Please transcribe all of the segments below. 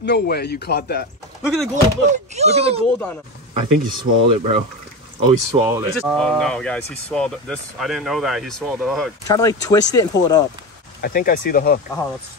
No way you caught that. Look at the gold. Look, look at the gold on him. I think he swallowed it, bro. Oh, he swallowed it. just- oh uh, no, guys, he swallowed this. I didn't know that. He swallowed the hook. Try to like twist it and pull it up. I think I see the hook. Uh-huh, oh, that's.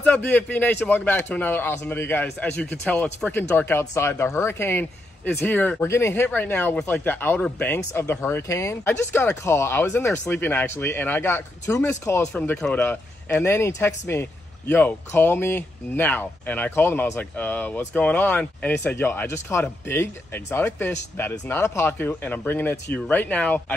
What's up, BFP Nation? Welcome back to another awesome video, guys. As you can tell, it's freaking dark outside. The hurricane is here. We're getting hit right now with like the outer banks of the hurricane. I just got a call. I was in there sleeping actually, and I got two missed calls from Dakotah. And then he texts me, yo, call me now. And I called him. I was like, uh, what's going on? And he said, yo, I just caught a big exotic fish that is not a pacu, and I'm bringing it to you right now. I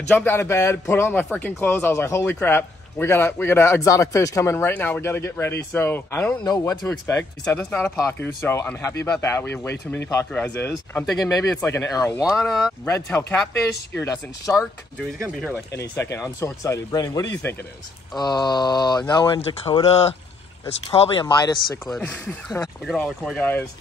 jumped out of bed, put on my freaking clothes. I was like, holy crap. We got a we got an exotic fish coming right now. We got to get ready. So I don't know what to expect. He said it's not a pacu, so I'm happy about that. We have way too many pacu as is. I'm thinking maybe it's like an arowana, red tail catfish, iridescent shark. Dude, he's gonna be here like any second. I'm so excited. Brendan, what do you think it is? Uh, no, in Dakotah, it's probably a Midas cichlid. Look at all the koi guys.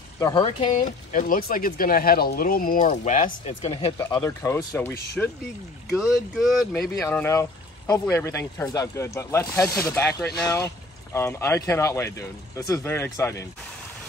The hurricane, it looks like it's gonna head a little more west. It's gonna hit the other coast, so we should be good, good. Maybe, I don't know. Hopefully everything turns out good, but let's head to the back right now. Um, I cannot wait, dude. This is very exciting.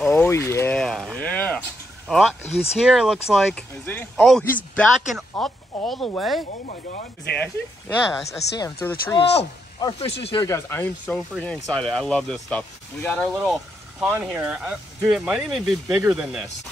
oh yeah. Yeah. Oh, he's here. It looks like. Is he? Oh, he's backing up all the way. Oh my god. Is he actually? Yeah, I, I see him through the trees. Oh, our fish is here, guys. I am so freaking excited. I love this stuff. We got our little pond here. I, dude, it might even be bigger than this.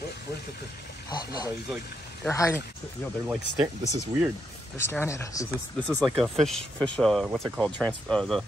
Where, where's the fish? Oh my god, he's like, They're hiding. yo, they're like staring. This is weird. They're staring at us. This is this is like a fish fish. Uh, what's it called? Transfer uh, the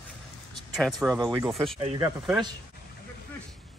transfer of illegal fish. Hey, you got the fish?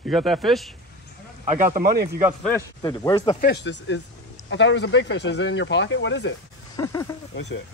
You got that fish? I got the money if you got the fish. Dude, where's the fish? This is. I thought it was a big fish. Is it in your pocket? What is it? What's it?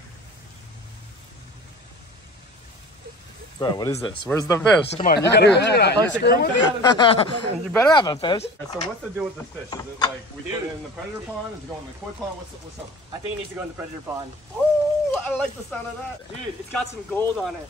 Bro, what is this? Where's the fish? Come on, you gotta answer that. You screwing with me? You better have a fish. So what's the deal with this fish? Is it like we put it in the predator pond? Is it going in the koi pond? What's what's up? I think it needs to go in the predator pond. Oh, I like the sound of that. Dude, it's got some gold on it.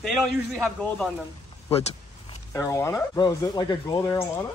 They don't usually have gold on them. What? Arowana? Bro, is it like a gold arowana?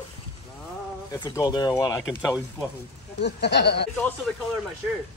It's a gold arowana. I can tell he's bluffing. It's also the color of my shirt.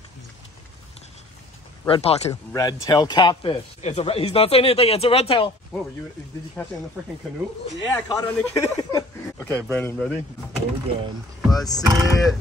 Red Pacu. Red tail catfish. It's a. He's not saying anything. It's a red tail. What were you? Did you catch it in the freaking canoe? Yeah, I caught it on the. Canoe. okay, Brandon, ready? Oh god. Let's see it.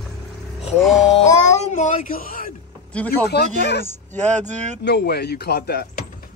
Oh, Oh my god! dude, look you how caught big he that? is. Yeah, dude. No way you caught that.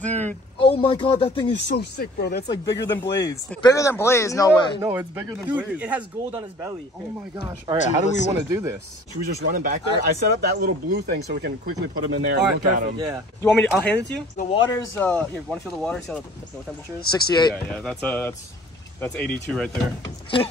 Dude. Oh my god, that thing is so sick, bro. That's like bigger than Blaze. Bigger than Blaze. No Yeah, way. No, it's bigger than Dude, Blaze. it has gold on his belly. Oh my gosh. All right, Dude, how do we want to do this? Should we just run him back there? I set up that little blue thing so we can quickly put him in there and All right, look at him. Yeah. Do you want me to? I'll hand it to you. The water's uh here. Want to feel the water? See how the, see what temperature is? 68. Yeah, yeah, that's uh, that's that's 82 right there. oh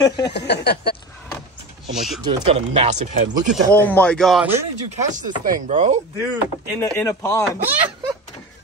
my god, dude, it's got a massive head. Look at that. Oh thing. my gosh. Where did you catch this thing, bro? Dude, in a in a pond.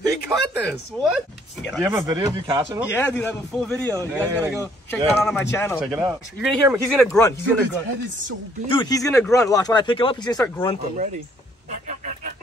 He caught this. What? Do you have a video of you catching him? yeah, dude, I have a full video. You guys gotta go check Yeah. that out on my channel. Check it out. You're gonna hear him. He's gonna grunt. He's Dude, gonna his grunt. head is so big. Dude, he's gonna grunt. Watch when I pick him up. He's gonna start grunting. Ready.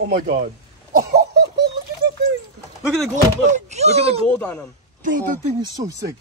Oh my god. Oh, look at that thing. Look at the gold. Look. Oh look at the gold on him. Bro, that oh. thing is so sick.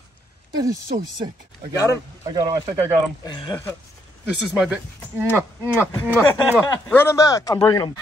That is so sick. I Got him? I got him. I think I got him. this is my big. Mwah. Run him back. I'm bringing him.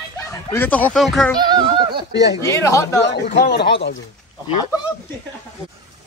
We get the whole film crew. He ate a hot dog. We call it a hot dog. Yeah.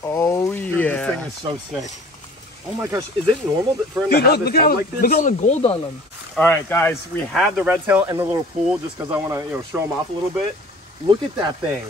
Oh Dude, this thing is so sick. Oh my gosh, is it normal that- for him Dude, to have look, his look, at head all, like this? look at all the gold on them. All right, guys, we had the red tail in the little pool just because I want to, you know, show them off a little bit. Look at that thing.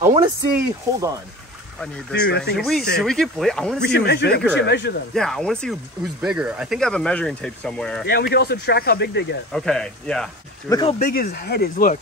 I want to see. Hold on. I need this Dude, that thing. thing Should we? sick. Should we get? Bla- I want to see should who's measure them. bigger. We should measure them. Yeah, I want to see who, who's bigger. I think I have a measuring tape somewhere. Yeah, we can also track how big they get. Okay. Yeah. Look how big his head is. Look.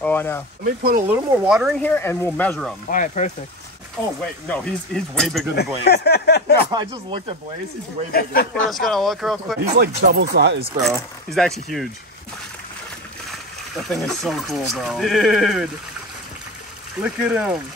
Oh, I know. Let me put a little more water in here and we'll measure him. All right, perfect. Oh wait, no, he's he's way bigger than Blaze. no, I just looked at Blaze. He's way bigger. We're just gonna look real quick. He's like double size, bro. He's actually huge. That thing is so cool, bro. Dude. Look at him.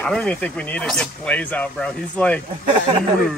I don't even think we need to get Blaze out, bro. He's like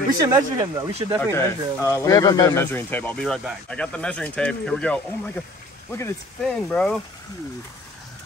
We should measure him though. We should definitely Okay, measure him. uh, let We me have go a get a measuring tape. I'll be right back. I got the measuring tape. Here we go. Oh my god, look at its fin, bro.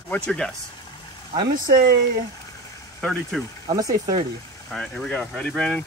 What's your guess? I'm gonna say 32. I'm gonna say 30. All right, here we go. Ready, Brandon?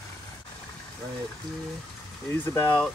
Right here. He's about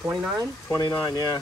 29? 29, yeah.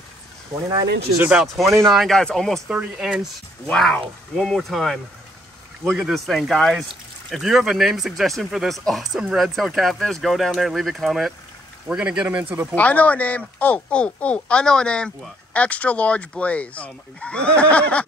29 inches. He's about 29, guys, almost 30 inch. Wow. One more time. Look at this thing, guys. If you have a name suggestion for this awesome red tail catfish, go down there, leave a comment. We're gonna get him into the pool. I know a name. Oh, oh, oh, I know a name. What? Extra large blaze. Oh, my-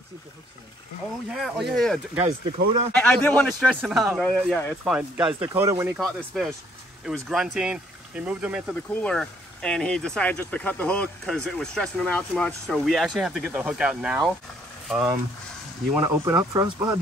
oh yeah, oh yeah, yeah. Guys, Dakotah. I, I didn't want to stress him out. No, yeah, yeah, it's fine. Guys, Dakotah, when he caught this fish, it was grunting. He moved him into the cooler and he decided just to cut the hook because it was stressing him out too much. So we actually have to get the hook out now. Um, you want to open up for us, bud?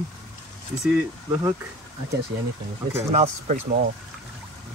You see the hook? I can't see anything. It's, Okay. His mouth's pretty small.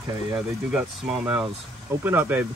Okay, yeah, they do got small mouths. Open up, babe.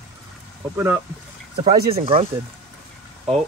Open up. Surprised he hasn't grunted. Oh,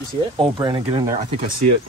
You see it? oh, Brandon, get in there. I think I see it.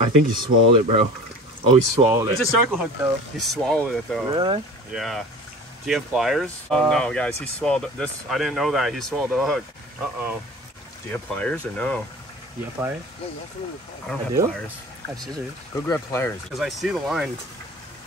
I think he swallowed it, bro. Oh, he swallowed it. It's a circle hook though. He swallowed it though. Really? Yeah. Do you have pliers? oh no, guys, he swallowed this. I didn't know that. He swallowed the hook. Uh oh. Do you have pliers or no? You have pliers? I don't I have do? pliers. I have scissors. Go grab pliers. Because I see the line.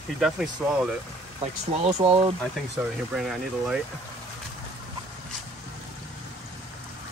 He definitely swallowed it. Like swallow swallowed. I think so. Here, Brandon, I need a light.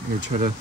Here, try to.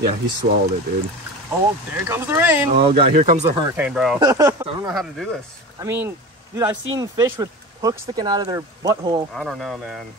Yeah, he swallowed it, dude. Oh, there comes the rain. Oh god, here comes the hurricane, bro. I don't know how to do this. I mean, dude, I've seen fish with hooks sticking out of their butthole. I don't know, man.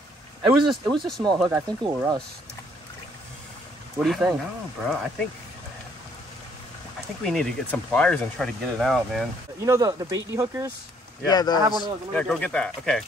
It was just, it was a small hook. I think it will rust. What do you think? No, bro. I think. I think we need to get some pliers and try to get it out, man. You know the the baity hookers? Yeah, I have one of those. Yeah, gonna go get that. Okay.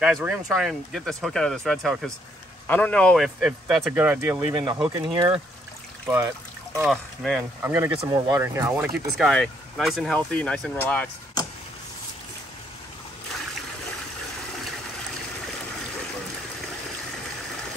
Guys, we're gonna try and get this hook out of this red tail because I don't know if, if that's a good idea leaving the hook in here, but oh man, I'm gonna get some more water in here. I wanna keep this guy nice and healthy, nice and relaxed.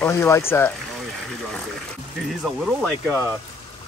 Oh, he likes that. Oh yeah, he loves it. Dude, he's a little like uh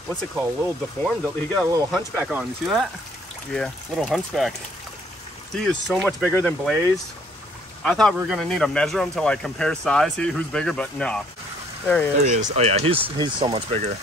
what's it called? A little deformed. He got a little hunchback on him. You see that? Yeah. Little hunchback. He is so much bigger than Blaze. I thought we were gonna need to measure him to like compare size, see who's bigger, but no. There he is. There he is. Oh yeah, he's he's so much bigger.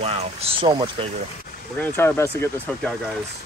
Wow, so much bigger. We're gonna try our best to get this hooked out, guys.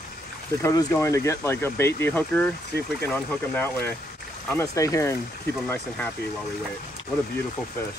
Dakotah's going to get like a bait hooker, see if we can unhook him that way. I'm gonna stay here and keep him nice and happy while we wait. What a beautiful fish.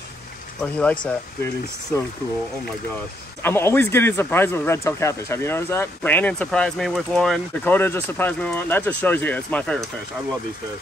Oh, he likes that. Dude, he's so cool. Oh my gosh. I'm always getting surprised with red tail catfish. Have you noticed that? Brandon surprised me with one. Dakotah just surprised me with one. That just shows you it's my favorite fish. I love these fish.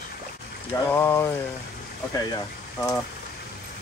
You got it? Oh, yeah. Okay, yeah. Uh,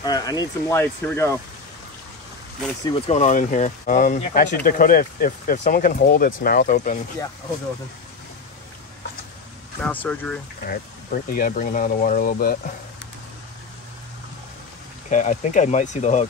all right, I need some lights. Here we go. I'm gonna see what's going on in here. Um, Yeah, actually, on, come on. Dakotah, if, if, if someone can hold its mouth open. Yeah, I'll hold it open. Mouth surgery. All right, bring, you gotta bring him out of the water a little bit. Okay, I think I might see the hook.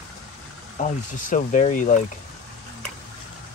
Oh, he's just so very like.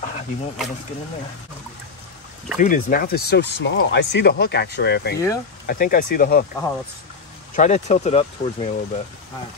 Ah, he won't let us get in there. Dude, his mouth is so small. I see the hook actually. I think. Yeah? I think I see the hook. Oh, let's. Try to tilt it up towards me a little bit. All right.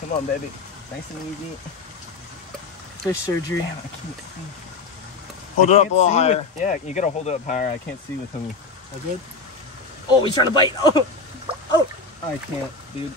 Come on, baby. Nice and easy. Fish surgery. Damn, I can't see. Hold I it up a little higher. with- yeah, you gotta hold it up higher. I can't see with him. I good? Oh, he's trying to bite. Oh, oh. I can't, dude.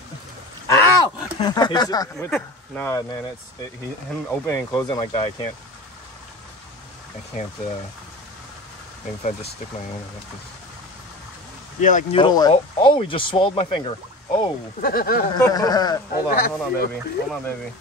Ow! He's just, with, nah, man, it's it, he, him opening and closing like that. I can't. I can't. uh Maybe if I just stick my hand like this. Yeah, like noodle oh, it. oh, oh, he just swallowed my finger. Oh. hold on, hold on, baby. Hold on, baby.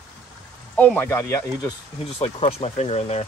Oh my god, yeah, he just he just like crushed my finger in there.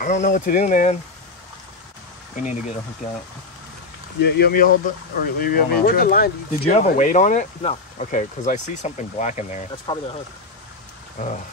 I don't know what to do, man. We need to get a hook out. You, you want me to hold the, or you, you want me to Where's the line? Did you have a weight on it? No. Okay, because I see something black in there. That's probably the hook. Oh.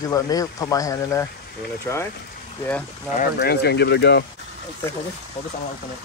You let me put my hand in there. You wanna try? Yeah. No, All right, pretty Brandon's gonna give it a go. Hey, hold this. Hold this. I'm gonna open it.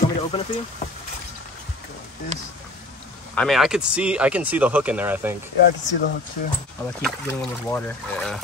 You want me to open it for you? This. I mean, I could see, I can see the hook in there. I think. Yeah, I can see the hook too. I'm gonna keep getting in with water. Yeah.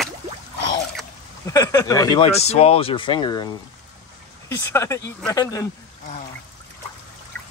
yeah, he like crush you? swallows your finger and He's trying to eat Brandon. Ah.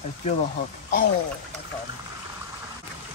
I feel the hook. Oh, my God.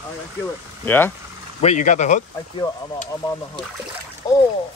All right, I feel it. yeah. Wait, you got the hook? I feel it. I'm, on- I'm on the hook. Oh.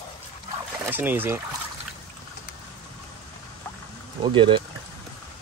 Nice and easy. We'll get it.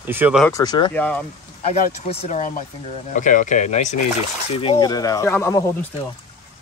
You feel the hook for sure? Yeah, I'm, I got it twisted around my finger right now. Okay, okay, nice and easy. See if you can get it Here, out. I'm, I'm gonna hold him still.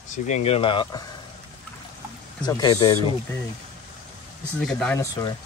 See if you can get him out. It's okay, baby. So big. This is like a dinosaur.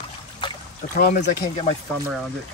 The problem is I can't get my thumb around it.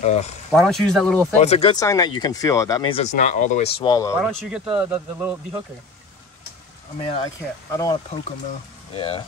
Why don't you use that little thing? Well, it's a good sign that you can feel it. That means it's not all the way swallowed. Why don't you get the, the, the little the hooker? I mean, I can't. I don't want to poke him though. Yeah.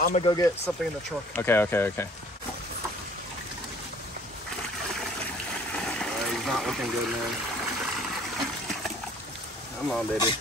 I'm gonna go get something in the truck. Okay, okay, okay. Uh, he's not looking good, man. Come on, baby.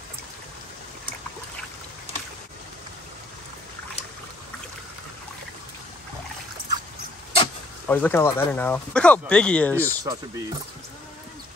Oh, he's looking a lot better now. Look how big he He is is, such a beast.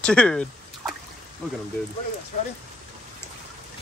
dude. Look at him, dude. Look at this. Ready?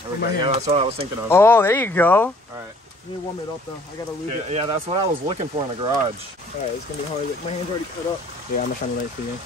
There we my go. Yeah, that's what I was thinking of. Oh, there you go. All right. You need to warm it up though. I gotta lose Yeah, it. yeah, that's what I was looking for in the garage. All right, it's gonna be hard. Like, My hand's already cut up. Yeah, I'm gonna shine the light for you.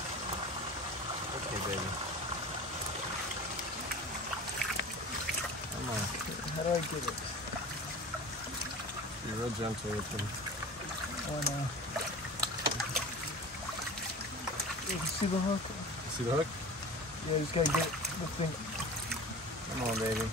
Okay, baby. Come on. How do I get it? Be real gentle with him. Oh no. You can see the hook. See the hook? Yeah, just gotta get the thing. Come on, baby.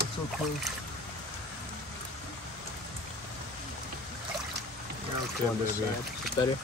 It's so close. Yeah, that's good, baby. It's better.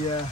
Yeah.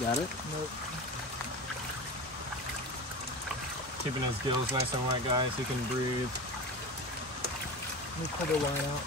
Got it? Nope. Keeping his gills nice and wet, guys. He can breathe. Let me pull the line out.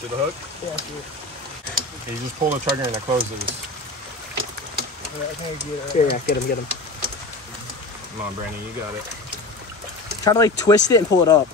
See the hook? Yeah, I see it. You just pull the trigger and it closes. All right, I think I get it. Right Here, yeah, get him, get him. Come on, Brandon, you got it. Try to like twist it and pull it up.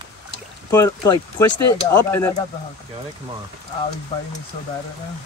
Put like twist oh, it got, up got, and I then. got the hook. Got it? Come on. Ow, he's biting me so bad right now.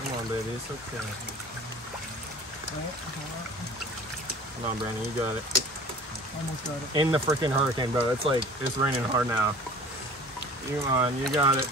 Come on, baby. It's okay. Right? Come on, Brandon, you got it. Almost got it. In the freaking hurricane, bro. It's like, it's raining hard now. You on, you got it.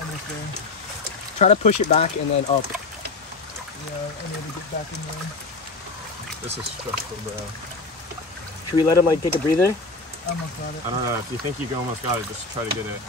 Almost there. Try to push it back and then up. Yeah, I need to get back in there. This is stressful, bro. Should we let him like take a breather? Almost got it. I don't know. If you think you almost got it, just try to get it.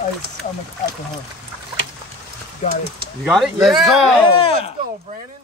I, I'm at the hook. Got it. You got it? Let's go. Let's go, Brandon.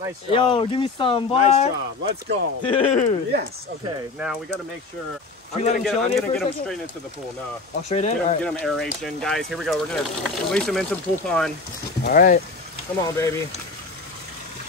Nice job. Yo, give me some, boy. Nice job. Let's go. Dude. Yes. Okay. Now we got to make sure. I'm gonna get. chill I'm gonna get him straight into the pool. No. I'll straight in. Get him, All right. get him aeration, guys. Here we go. We're gonna release him into the pool pond. All right. Come on, baby.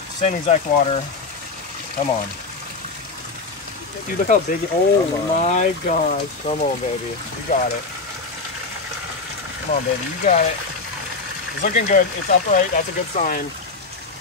Same exact water. Come on. Dude, look how big. It, oh Come on. my gosh. Come on, baby. You got it. Come on, baby. You got it. It's looking good. It's upright. That's a good sign.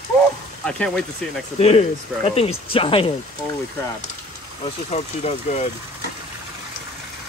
Woo! I can't wait to see it next to Dude, Blaze, bro. that thing is giant. Holy crap. Let's just hope she does good.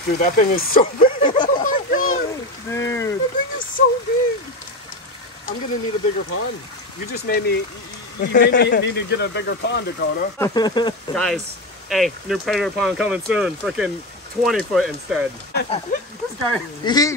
Dude, that thing is so big. Oh my god. Dude. That thing is so big. I'm gonna need a bigger pond. You just made me, you you made me need to get a bigger pond, Dakotah. Guys, hey, new predator pond coming soon. Freaking 20 foot instead. this guy,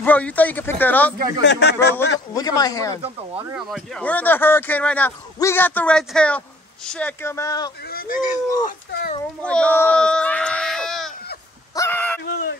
Bro, you thought you could pick that up? goes, Bro, look at- look at my goes, hand. Dump the water? I'm like, yeah. We're in the hurricane right now. We got the red tail. Check him out. Dude, that thing is monster. Oh my god. Ah!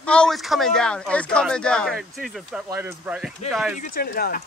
Oh, it's coming oh, down. Oh, It's God. coming down. Okay, Jesus, that light is bright. Guys, You can turn it down.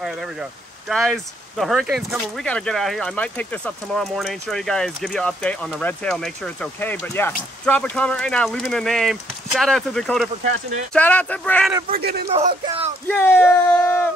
All right, there we go. Guys, the hurricane's coming. We got to get out of here. I might pick this up tomorrow morning, show you guys, give you an update on the red tail, make sure it's okay. But yeah, drop a comment right now, leaving a name. Shout out to Dakotah for catching it. Shout out to Brandon for getting the hook out. Yeah.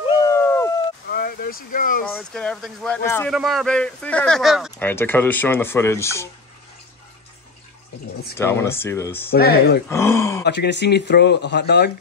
All right, there she goes. Oh, it's good. Everything's wet now. we'll now. see you tomorrow, baby. See you guys tomorrow. All right, Dakotah's showing the footage. I want to see this. Look, hey. look. Watch, you're gonna see me throw a hot dog.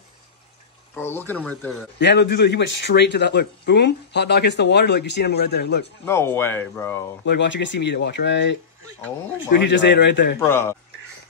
Bro, look at him right there. Yeah, look, dude, look, he went straight to that. Look, boom, hot dog hits the water. Look, you see him right there. Look, No way, bro. look, watch, you're gonna see me eat it. Watch, right? Oh my Dude, he just ate it right there. Bro.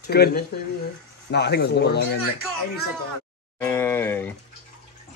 Good. No, I think it was a little longer than that. Oh Dang.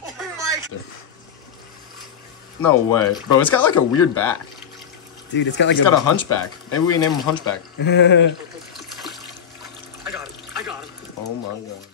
Oh no way. Bro, it's got like a weird back. Dude, it's got like It's got a hunchback. Maybe we name him Hunchback. I got him. I got him. Oh my god.